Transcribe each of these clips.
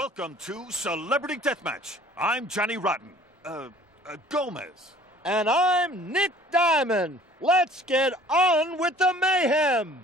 Welcome to Celebrity Deathmatch. I'm Johnny Rotten. Uh, uh, Gomez. And I'm Nick Diamond. Let's get on with the mayhem.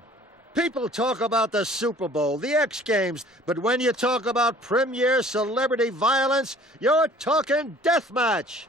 People talk about the Super Bowl, the X Games, but when you talk about premier celebrity violence, you're talking deathmatch.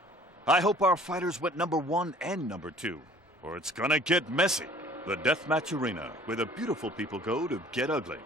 I hope our fighters went number one and number two, or it's gonna get messy. The Deathmatch Arena, where the beautiful people go to get ugly.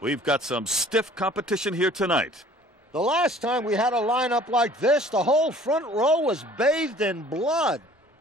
We've got some stiff competition here tonight. The last time we had a lineup like this, the whole front row was bathed in blood.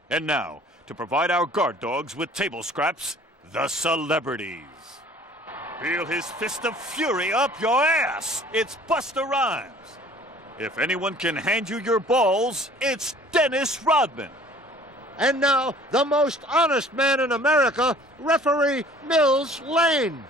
And now, to provide our guard dogs with table scraps, the celebrities. Feel his fist of fury up your ass. It's Busta Rhymes. If anyone can hand you your balls, it's Dennis Rodman. And now, the most honest man in America, referee Mills Lane.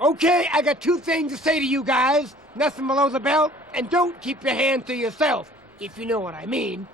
Okay, I got two things to say to you guys. Nothing below the belt, and don't keep your hands to yourself, if you know what I mean.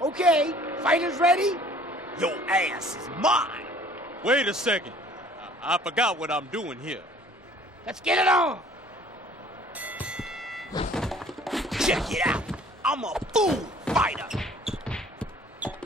Okay, fighters ready? Your ass is mine. Wait a second. I, I forgot what I'm doing here. Let's get it on. Check it out. I'm a fool fighter.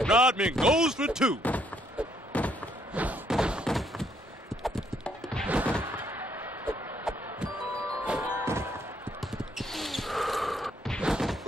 Rodman goes for two.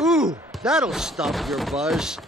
Ooh, that'll stop your buzz.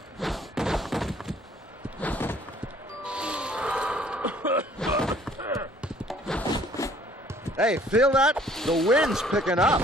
hey, feel that? The wind's picking up.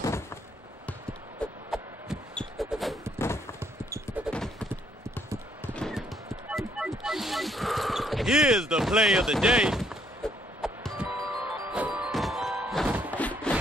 Here's the play of the day.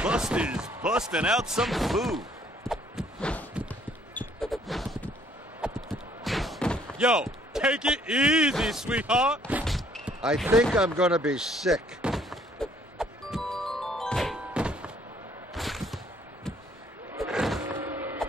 Busta's busting out some food. Yo, take it easy, sweetheart. I think I'm gonna be sick.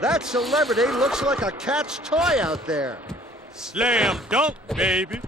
That celebrity looks like a cat's toy out there. Slam dunk, baby.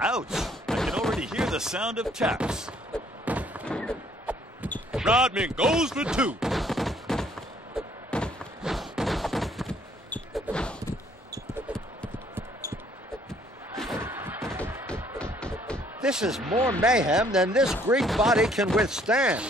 Ouch! I can already hear the sound of taps. Rodman goes for two. This is more mayhem than this Greek body can withstand.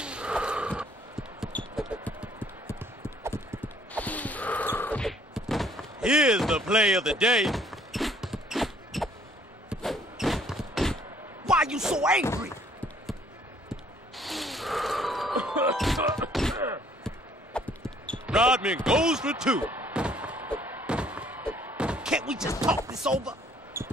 Here's the play of the day. Why are you so angry? Rodman goes for two. Can't we just talk this over?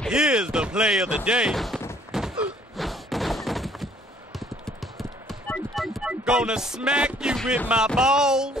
Here's the play of the day. Gonna smack you with my balls.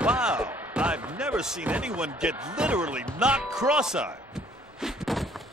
Wow, I've never seen anyone get literally knocked cross-eyed.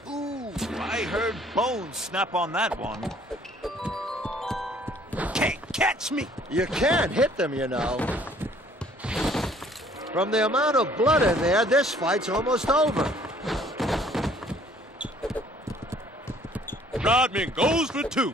Ooh, I heard bones snap on that one. Can't catch me. You can't hit them, you know. From the amount of blood in there, this fight's almost over. Rodman goes for two.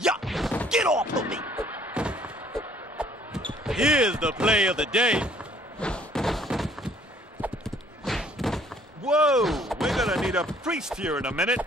Yeah, get off of me. Here's the play of the day. Whoa, we're gonna need a priest here in a minute.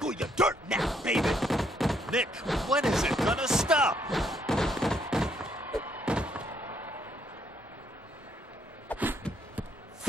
For your dirt nap, baby. Nick, when is it gonna stop?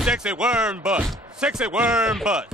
Sexy worm butt. Sexy worm butt.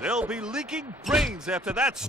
They'll be leaking brains after that.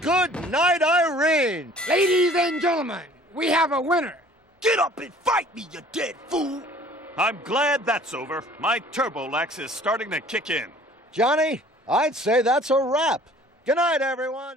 Good night, Irene. Ladies and gentlemen, we have a winner. Get up and fight me, you dead fool. I'm glad that's over. My Turbolax is starting to kick in. Johnny, I'd say that's a wrap. Good night, everyone.